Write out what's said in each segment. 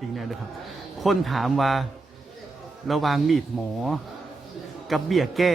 อีกแนวเลยครับ คนถามว่า ระหวางมีดหมอ กับเบี้ยแก้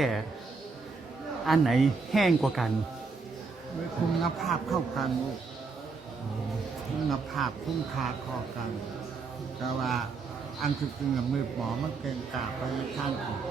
อันไหนแห้งกว่ากันมีคุณภาพเข้ากันลูกคุณภาพคุ้มค่าข้อกัน แต่ว่าอันที่จริงอะมือหมอมันเก่งกาไปข้างอื่น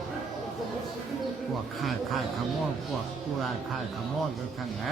พวกค่ายค่ายขโมยพวกผู้ร้ายค่ายขโมยไปทางไหน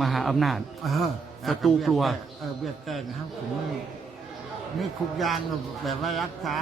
มหาอำนาจเออศัตรูกลัวเออเบียดแก้นะครับผมนี่ นี่คุกยางแบบว่ารักษา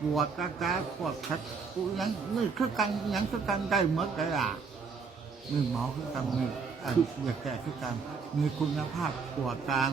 ปวดรักษาปวดคัดกูยังนี่คือกันยังคือกันได้หมดเลยอะนี่หมอคือกันนี่อันเบียดแก้คือกัน มีคุณภาพกว่ากลาง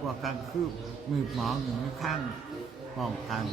กว่ากลางคือมีหมอหนึ่งในข้างป้องกัน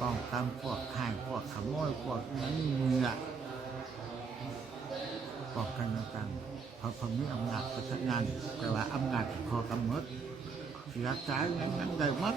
ป้องกันพวกข่ายพวกขโมยพวกนั้นมืออะป้องกันต่างๆเพราะผมมีอำนาจประชางานแต่ว่าอำนาจพอกำหนดที่ รักษาอย่างนั้นได้มัด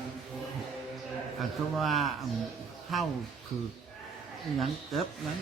แต่ถ้าว่าเท่าคืออหยังเจ็บนั้น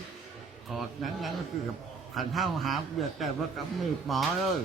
กอดนั้นนั้นคือกับขันเท่าหาเบียดแต่ว่ากับมีดหมอเลย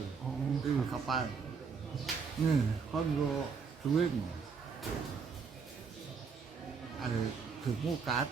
ตีเข้าไปนี่คนโยสวิงอันถึงงูกัด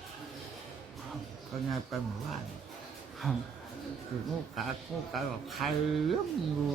ก็ไงไปหมู่บ้านถึงงูกัดงูกัดบอกใครเลี้ยงงู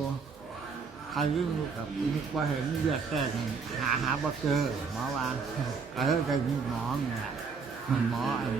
ใครเลี้ยงงูกับนึกว่าเห็นเลือดแตกหาหาบ่เจอหมอว่าก็เลยได้มีหมอเนี่ยหมออัน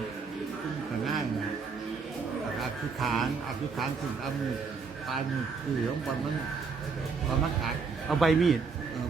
ขึ้นก็ง่ายเนี่ยอธิษฐานอธิษฐานถึงเอามือปลายมือตีลงไปมันพอมันกัดเอาใบมีดเออ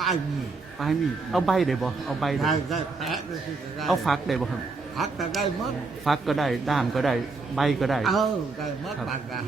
ปลายมือปลายมีดเอาใบได้บ่เอาใบได้ได้ได้แปะได้ที่จะได้เอาฟักได้บ่ครับพักก็ได้หมด ฟักก็ได้ด้ามก็ได้ใบก็ได้ เออได้หมดบัตรอะ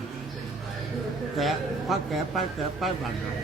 แกะพอแกะไปแกะไปบัตรอะ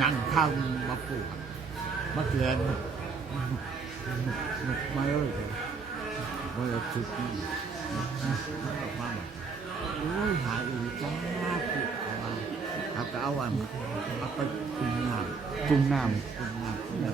นั่งข้าวมาปลูกมาเกลียนมาเลยมาเลยชุดนี้ออกมาโอ้ยหายอีกจ้าปลูกเอามาเอาก็เอาอันเอาไปคุมน้จุ่มน้ำคุมน้ำคุมน้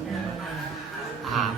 ำอาบ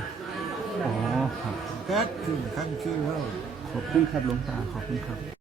อ๋อครับแก๊สขึ้นขั้นชื่อเลยขอบคุณครับหลวงตาขอบคุณครับ